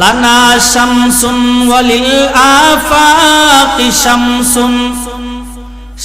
লানা শামসুন ওয়ালিল আফাকি শামসুন।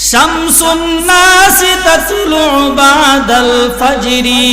শামসুন নাসি তাতলু বাদাল ফাজরি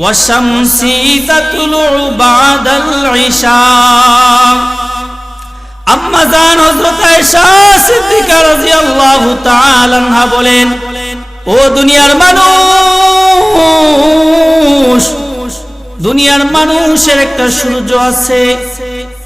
ওয়াশামসি তাতলু বাদাল ইশা আম্মা জান হযরত আয়েশা সিদ্দিকা রাদিয়াল্লাহু তাআলা বলেন, ও দুনিয়ার মানুষ দুনিয়ার মানুষের একটা সূর্য আছে।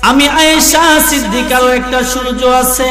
আমি আয়েশা সিদ্দিকার একটা সূর্য আছে।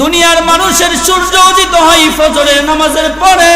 দুনিয়ার মানুষের সূর্য উদিত হয় ফজরের নামাজের পরে।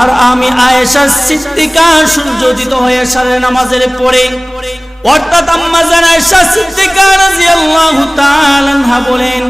আর আমি আয়েশা সিদ্দিকা সূর্য উদিত হয়ে সারের নামাজের পরে। অর্থাৎ আম্মা জান আয়েশা সিদ্দিকা রাদিয়াল্লাহু তাআলা বলেন,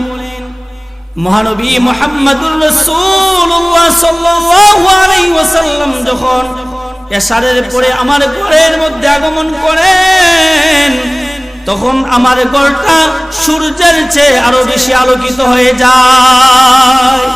মহানবী মুহাম্মদুর রাসূলুল্লাহ সাল্লাল্লাহু আলাইহি ওয়াসাল্লাম যখন এশারের পরে আমার ঘরের মধ্যে আগমন করেন। তখন আমার ঘরটা সূর্যের চেয়ে আরও বেশি আলোকিত হয়ে যায়।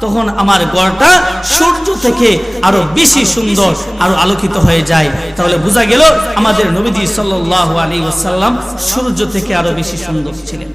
তখন আমার গড়টা সূর্য থেকে আরও বেশি সুন্দর, আরও আলোকিত হয়ে যায়। তাহলে বোঝা গেল আমাদের নবীজি ওয়াসাল্লাম সূর্য থেকে আরও বেশি সুন্দর ছিলেন।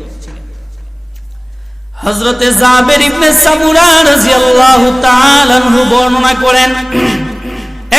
হযরতে জাবের ইবনে সামুরা রাদিয়াল্লাহু তাআলা বর্ণনা করেন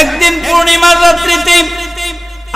একদিন পূর্ণিমার রাত্রিতে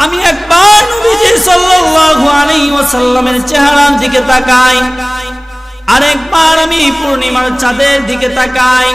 আমি একবার নবীজি সাল্লাল্লাহু আলাইহি ওয়াসাল্লামের চেহারার দিকে তাকাই। আরেকবার আমি পূর্ণিমার চাঁদের দিকে তাকাই।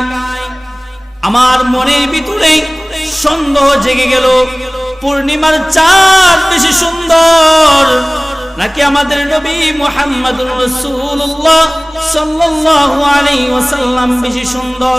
আমার মনের ভিতরে সন্দেহ জেগে গেল, পূর্ণিমার চাঁদ বেশি সুন্দর নাকি আমাদের নবী মুহাম্মদুর রাসূলুল্লাহ সাল্লাল্লাহু আলাইহি ওয়াসাল্লাম বেশি সুন্দর?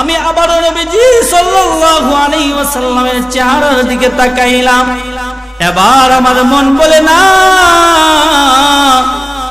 আমি আবার নবীজি সাল্লাল্লাহু আলাইহি ওয়াসাল্লামের চেহারার দিকে তাকাইলাম। এবার আমার মন বলে, না,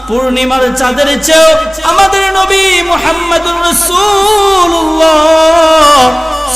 পূর্ণিমার চাঁদের চেয়েও আমাদের নবী মুহাম্মদুর রাসূলুল্লাহ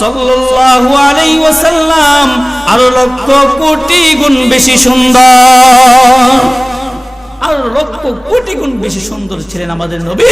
সাল্লাল্লাহু আলাইহি ওয়াসাল্লাম আরও লক্ষ কোটি গুণ বেশি সুন্দর। আর লক্ষ কোটি গুণ বেশি সুন্দর ছিলেন আমাদের নবী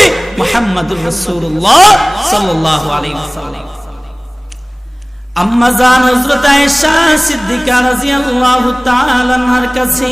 আম্মা জান হযরত আয়েশা সিদ্দিকা রাদিয়াল্লাহু তাআলা কাছে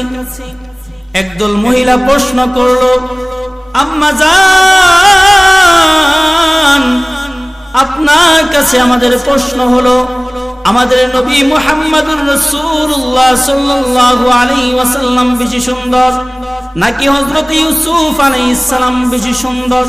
একদল মহিলা প্রশ্ন করল, আম্মা জান, আপনার কাছে আমাদের প্রশ্ন হলো, আমাদের নবী মুহাম্মদুর রাসূলুল্লাহ সাল্লাল্লাহু আলাইহি ওয়াসাল্লাম বেশি সুন্দর নাকি হযরত ইউসুফ আলাইহিস ইসলাম বেশি সুন্দর?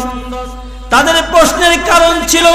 তাদের প্রশ্নের কারণ ছিল,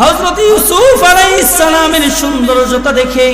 হযরত ইউসুফ আলাইহিস সালামের সৌন্দর্যতা দেখে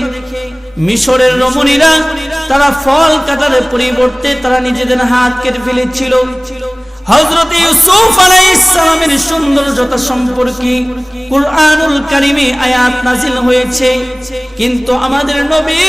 মিশরের রমণীরা তারা ফল কাটার পরিবর্তে তারা নিজেদের হাত কেটে ফেলেছিল। হযরত ইউসুফ আলাইহিস সালামের সৌন্দর্যতা সম্পর্কে কুরআনুল কারীমে আয়াত নাজিল হয়েছে। কিন্তু আমাদের নবী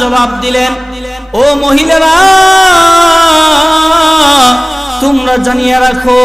জবাব দিলেন ও মহিলারা তোমরা জানিয়ে রাখো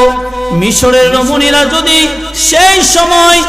মিশরের রমণীরা যদি সেই সময়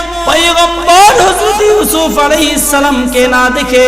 ইউসুফ আলাইহিস সালামকে না দেখে,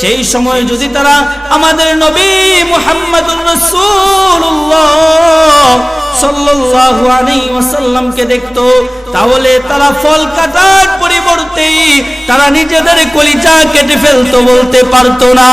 সেই সময় যদি তারা আমাদের নবী মুহাম্মদুর রাসূলুল্লাহ সাল্লাল্লাহু আলাইহি ওয়াসাল্লামকে দেখতো, তাহলে তারা ফল কাটার পরিবর্তে তারা নিজেদের কলিজা কেটে ফেলতো বলতে পারতো না।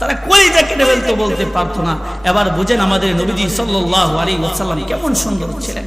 তারা কলিজা কেটে ফেলতো বলতে পারতো না। এবার বুঝেন আমাদের নবীজি সাল্লাল্লাহু আলাইহি ওয়াসাল্লাম কেমন সুন্দর ছিলেন।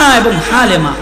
আমেনা এবং হালেমা।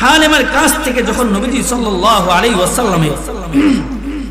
হালেমার কাছ থেকে যখন নবীজি সাল্লাল্লাহু আলাইহি ওয়াসাল্লামের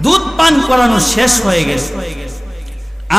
দুধ পান করানো শেষ হয়ে গেছে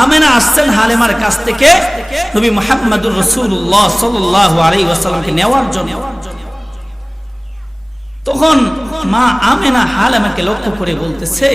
আমেনা আসছেন হালেমার কাছ থেকে, নবী মুহাম্মদুর রাসূলুল্লাহ সাল্লাল্লাহু আলাইহি ওয়াসাল্লামকে নেওয়ার জন্য। তখন মা আমেনা হালেমাকে লক্ষ্য করে বলতেছে,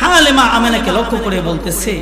হালেমা আমেনাকে লক্ষ্য করে বলতেছে,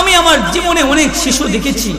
আমি আমার জীবনে অনেক শিশু দেখেছি।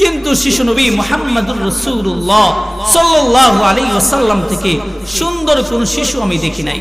কিন্তু শিশু নবী মুহাম্মদুর রাসূলুল্লাহ সাল্লাল্লাহু আলাইহি ওয়াসাল্লাম থেকে সুন্দর কোন শিশু আমি দেখি নাই।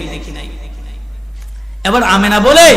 এবার আমেনা বলে,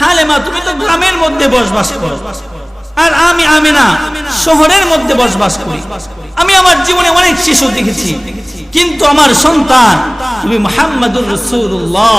হালেমা, তুমি তো গ্রামের মধ্যে বসবাস করো। আর আমি আমি না শহরের মধ্যে বসবাস করি। আমি আমার জীবনে অনেক শিশু দেখেছি, কিন্তু আমার সন্তান তুমি মোহাম্মদুর রসুল্লাহ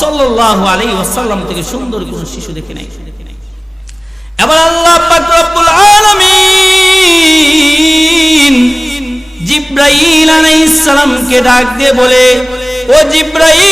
সাল্লাল্লাহু আলাইহি ওয়াসাল্লাম থেকে সুন্দর কোন শিশু দেখে নাই। এবার আল্লাহ রব্বুল আলামিন জিব্রাইল আলাইহিস সালামকে ডাক দিয়ে বলে, ও জিব্রাইল,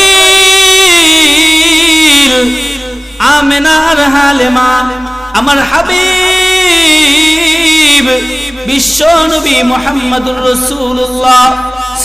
আমেনার হালেমা, আমার হাবিব বিশ্ব নবী মুহাম্মদুর রাসূলুল্লাহ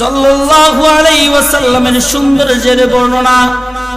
সাল্লাল্লাহু আলাইহি ওয়াসাল্লামের সৌন্দর্যের বর্ণনা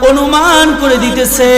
অনুমান করে দিতেছে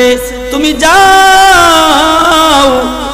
তুমি যাও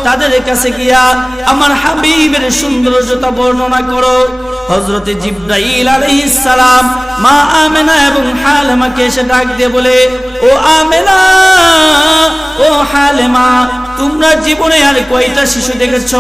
তাদের কাছে গিয়া আমার হাবিবের সৌন্দর্যতা বর্ণনা করো। হজরতে জিব্রাইল সালাম মা আমেনা এবং হালেমাকে এসে ডাক দিয়ে বলে, ও আমেনা, ও হালেমা, তোমরা জীবনে আর কয়টা শিশু দেখেছ?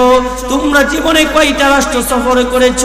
তোমরা জীবনে কয়টা রাষ্ট্র সফর করেছ?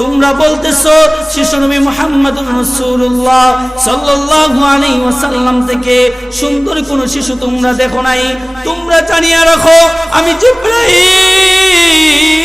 তোমরা বলতেছো, শিশু নবী মুহাম্মদুর রাসূলুল্লাহ সাল্লাল্লাহু আলাইহি ওয়াসাল্লাম থেকে সুন্দর কোন শিশু তোমরা দেখো নাই। তোমরা জানিয়ে রাখো, আমি জিব্রাইল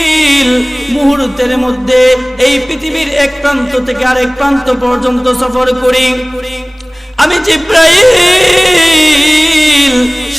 মুহূর্তের মধ্যে এই পৃথিবীর এক প্রান্ত থেকে আরেক প্রান্ত পর্যন্ত সফর করি। আমি জিব্রাইল,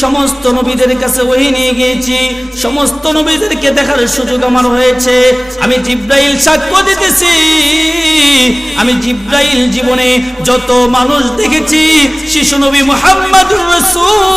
সমস্ত নবীদের কাছে ওহি নিয়ে গিয়েছি। সমস্ত নবীদেরকে দেখার সুযোগ আমার হয়েছে। আমি জিব্রাইল সাক্ষ্য দিতেছি। আমি জিব্রাইল জীবনে যত মানুষ দেখেছি, শিশু নবী মুহাম্মদুর রাসূলুল্লাহ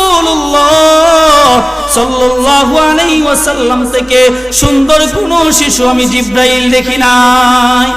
সাল্লাল্লাহু আলাইহি ওয়াসাল্লাম থেকে সুন্দর কোনো শিশু আমি জিব্রাইল দেখি নাই।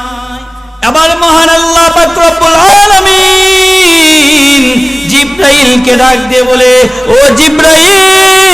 আবার মহান আল্লাহ পাক রব্বুল আলামিন জিব্রাইলকে ডাক দিয়ে বলে, ও জিব্রাইল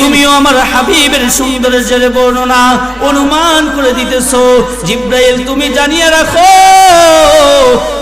তুমিও আমার হাবিবের সৌন্দর্যের বর্ণনা অনুমান করে দিতেছো। জিব্রাইল, তুমি জানিয়ে রাখো,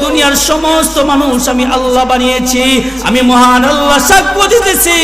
দুনিয়ার সমস্ত মানুষ আমি আল্লাহ বানিয়েছি, আমি মহান আল্লাহ সাক্ষ্য দিতেছি।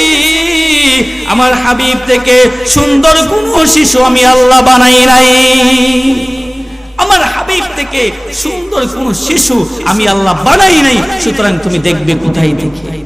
আমার হাবিব থেকে সুন্দর কোন শিশু আমি আল্লাহ বানাই নাই। আমার হাবিব থেকে সুন্দর কোন শিশু আমি আল্লাহ বানাই নাই। সুতরাং তুমি দেখবে কোথায় দেখি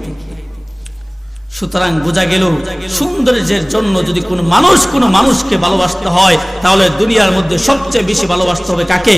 সুতরাং বোঝা গেল, সৌন্দর্যের জন্য যদি কোন মানুষ কোন মানুষকে ভালোবাসতে হয়, তাহলে দুনিয়ার মধ্যে সবচেয়ে বেশি ভালোবাসতে হবে কাকে?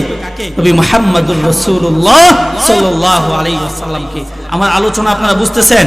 নবী মুহাম্মদুর রাসূলুল্লাহ সাল্লাল্লাহু আলাইহি আমার আলোচনা আপনারা বুঝতেছেন?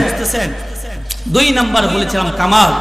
দুই নাম্বার বলেছিলাম কামাল।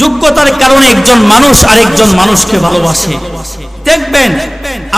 যোগ্যতার কারণে একজন মানুষ আরেকজন মানুষকে ভালোবাসে। দেখবেন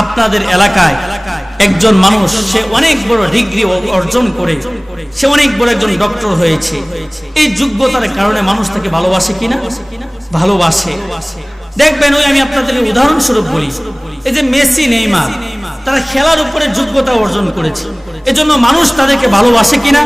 আপনাদের এলাকায় একজন মানুষ, সে অনেক বড় ডিগ্রি অর্জন করে। সে অনেক বড় একজন ডক্টর হয়েছে। এই যোগ্যতার কারণে মানুষ তাকে ভালোবাসে কিনা ভালোবাসে। দেখবেন, ওই আমি আপনাদের উদাহরণস্বরূপ বলি। এই যে মেসি, নেইমার, তারা খেলার উপরে যোগ্যতা অর্জন করেছে। এজন্য মানুষ তাদেরকে ভালোবাসে কিনা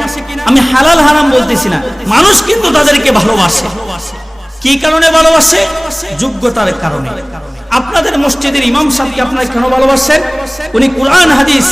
আমি হালাল হারাম বলতেছি না। মানুষ কিন্তু তাদেরকে ভালোবাসে। কি কারণে ভালোবাসে? যোগ্যতার কারণে। আপনাদের মসজিদের ইমাম সাহেবকে আপনারা কেন ভালোবাসেন? উনি কোরআন, হাদিস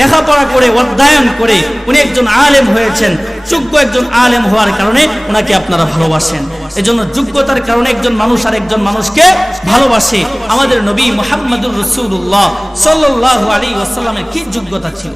লেখাপড়া করে, অধ্যয়ন করে উনি একজন আলেম হয়েছেন। যোগ্য একজন আলেম হওয়ার কারণে ওনাকে আপনারা ভালোবাসেন। এজন্য যোগ্যতার কারণে একজন মানুষ আর একজন মানুষকে ভালোবাসে। আমাদের নবী মোহাম্মদুর রসুল্লাহ সাল্লাহ আলী ওয়াসাল্লামের কি যোগ্যতা ছিল?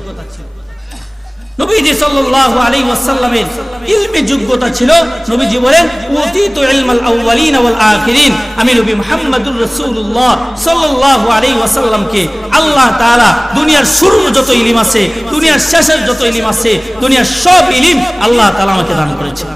নবীজি সাল্লাল্লাহু আলাইহি ওয়াসাল্লামের ইলমে যোগ্যতা ছিল, নবীজি বলেন উতিতু ইলমাল আউয়ালিন ওয়াল আখিরিন। আমি নবী মুহাম্মদুর রাসূলুল্লাহ সাল্লাল্লাহু আলাইহি ওয়াসাল্লামকে আল্লাহ তাআলা দুনিয়ার শুরুর যত ইলম আছে, দুনিয়ার শেষের যত ইলম আছে, দুনিয়ার সব ইলম আল্লাহ তাআলা আমাকে দান করেছেন।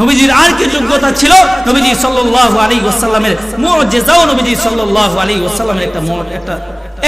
নবীজির আর কি যোগ্যতা ছিল? নবীজি সাল্লাল্লাহু আলাইহি ওয়াসাল্লামের মুজিজাও নবীজি সাল্লাল্লাহু আলাইহি ওয়াসাল্লামের একটা একটা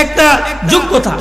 একটা যোগ্যতা।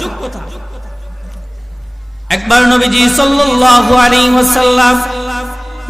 একবার নবীজি সাল্লাল্লাহু আলাইহি ওয়াসাল্লাম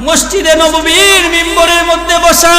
মসজিদে নববীর মিম্বরের মধ্যে বসা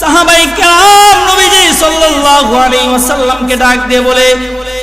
সাহাবাই কেরাম নবীজি সাল্লাল্লাহু আলাইহি ওয়াসাল্লামকে ডাক দিয়ে বলে,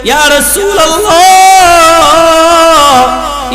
ইয়া রাসূলুল্লাহ,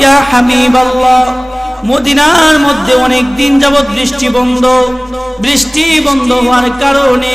ইয়া হাবিবাল্লাহ, মদিনার মধ্যে অনেক দিন যাবৎ বৃষ্টি বন্ধ। বৃষ্টি বন্ধ হওয়ার কারণে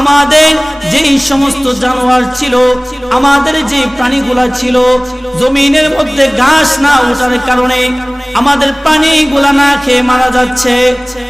আমাদের যেই সমস্ত জানোয়ার ছিল, আমাদের যে প্রাণীগুলা ছিল, জমিনের মধ্যে ঘাস না ওঠার কারণে আমাদের প্রাণীগুলা না খেয়ে মারা যাচ্ছে।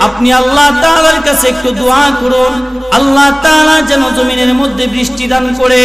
আপনি আল্লাহ তাআলার কাছে একটু দোয়া করুন। আল্লাহ তাআলা যেন জমিনের মধ্যে বৃষ্টি দান করে।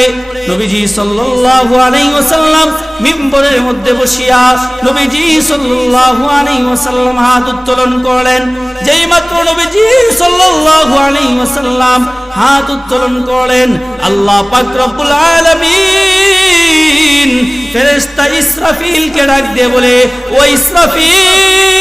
নবীজি সাল্লাল্লাহু আলাইহি ওয়াসাল্লাম মিম্বরের মধ্যে বসিয়া নবীজি সাল্লাল্লাহু আলাইহি ওয়াসাল্লাম হাত উত্তোলন করলেন। যেই মাত্র নবীজি সাল্লাল্লাহু আলাইহি ওয়াসাল্লাম হাত উত্তোলন করলেন আল্লাহ পাক রব্বুল আলামিন ফেরেশতা ইসরাফিলকে ডাক দিয়ে বলে, ও ইসরাফিল,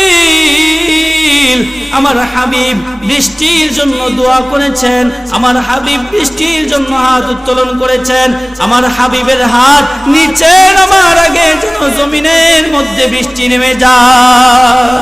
আমার হাবিব বৃষ্টির জন্য দোয়া করেছেন, আমার হাবিব বৃষ্টির জন্য হাত উত্তোলন করেছেন, আমার হাবিবের হাত নিচে নামার আগে যেন জমিনের মধ্যে বৃষ্টি নেমে যায়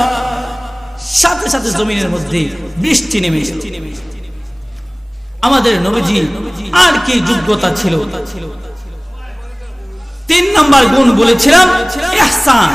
সাথে সাথে জমিনের মধ্যে বৃষ্টি নেমে এসেছে। আমাদের নবীজি আর কি যোগ্যতা ছিল? তিন নাম্বার গুণ বলেছিলাম, ইহসান।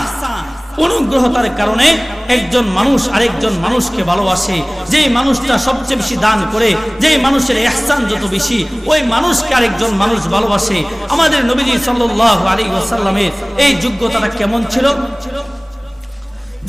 অনুগ্রহতার কারণে একজন মানুষ আরেকজন মানুষকে ভালোবাসে। যে মানুষটা সবচেয়ে বেশি দান করে যে মানুষের ইহসান যত বেশি, ওই মানুষকে আরেকজন মানুষ ভালোবাসে। আমাদের নবীজি সাল্লাল্লাহু আলাইহি ওয়াসাল্লামের এই যোগ্যতাটা কেমন ছিল?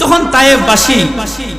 যখন তায়েববাসী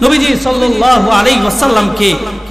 নবীজি সাল্লাল্লাহু আলাইহি ওয়াসাল্লামকে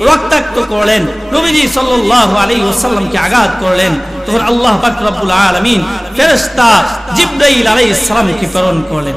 রক্তাক্ত করলেন, নবীজি সাল্লাল্লাহু আলাইহি ওয়াসাল্লামকে আঘাত করলেন, তখন আল্লাহ পাক রব্বুল আলামিন ফেরেশতা জিবরাইল আলাইহিস সালামকে প্রেরণ করলেন।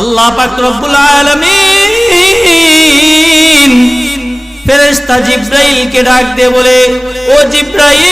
আল্লাহ পাক রব্বুল আলামিন ফেরেশতা জিবরাইলকে ডাক দিয়ে বলে, ও জিবরাইল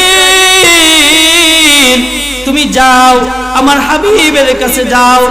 তুমি যাও, আমার হাবিবের কাছে যাও।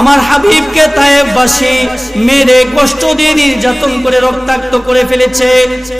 আমার হাবিবকে তায়েববাসী মেরে কষ্ট দিয়ে নির্যাতন করে রক্তাক্ত করে ফেলেছে।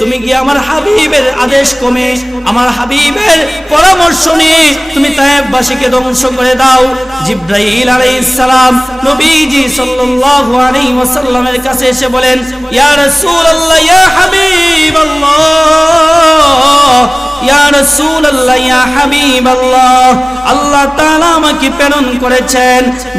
তুমি গিয়ে আমার হাবিবের আদেশ কমে? আমার হাবিবের পরামর্শ নিয়ে তুমি তায়েববাসীকে ধ্বংস করে দাও। জিব্রাইল আলাইহিস সালাম নবীজি সাল্লাল্লাহু আলাইহি ওয়াসাল্লামের কাছে এসে বলেন, ইয়া রাসূলুল্লাহ, ইয়া হাবিবাল্লাহ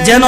যেন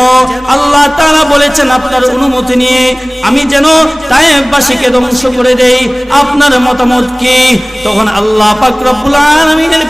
আল্লাহ তাআলা বলেছেন আপনার অনুমতি নিয়ে, আমি যেন তায়েববাসীকে ধ্বংস করে দেই। আপনার মতামত কি? তখন আল্লাহ পাক রব্বুল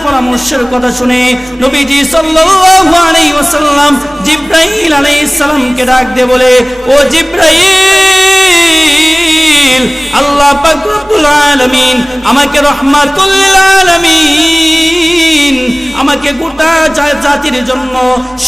পরামর্শের কথা শুনে নবীজি সাল্লাল্লাহু আলাইহি ওয়াসাল্লাম জিবরাইল আলাইহিস সালামকে ডাক দিয়ে বলে, ও জিবরাইল আল্লাহ পাক রব্বুল আলামিন আমাকে রহমাতুল আলামিন আমাকে গোটা জাতির জন্য,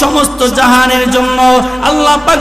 সমস্ত জাহানের জন্য আল্লাহ পাক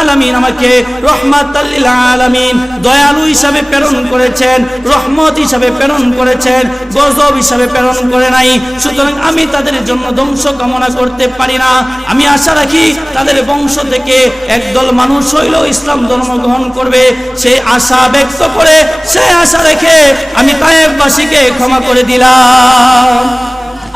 আলামিন আমাকে রহমাতুল লিল আলামিন দয়ালু হিসাবে প্রেরণ করেছেন, রহমত হিসাবে প্রেরণ করেছেন, গজব হিসাবে প্রেরণ করে নাই। সুতরাং আমি তাদের জন্য ধ্বংস কামনা করতে পারি না। আমি আশা রাখি তাদের বংশ থেকে একদল মানুষ হইল ইসলাম ধর্ম গ্রহণ করবে। সেই আশা ব্যক্ত করে সেই আশা রেখে আমি তায়েববাসীকে ক্ষমা করে দিলাম।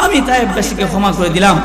আমি তায়েববাসীকে ক্ষমা করে দিলাম।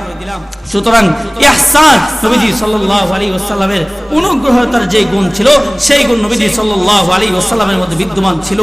সুতরাং ইহসান নবীজি সাল্লাল্লাহু আলাইহি ওয়াসাল্লামের অনুগ্রহতার যে গুণ ছিল, সেই গুণ নবীজি সাল্লাল্লাহু আলাইহি ওয়াসাল্লামের মধ্যে বিদ্যমান ছিল।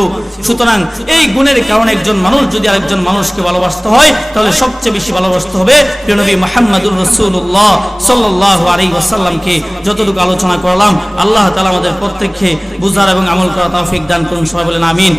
সুতরাং এই গুণের কারণে একজন মানুষ যদি আরেকজন মানুষকে ভালোবাসতে হয়, তাহলে সবচেয়ে বেশি ভালোবাসতে হবে প্রিয় নবী মুহাম্মদুর রাসূলুল্লাহ সাল্লাল্লাহু আলাইহি ওয়াসাল্লামকে। যতটুকু আলোচনা করলাম, আল্লাহ তাআলা আমাদের প্রত্যেককে বুঝার এবং আমল করা তৌফিক দান করুন। সবাই বলেন আমিন।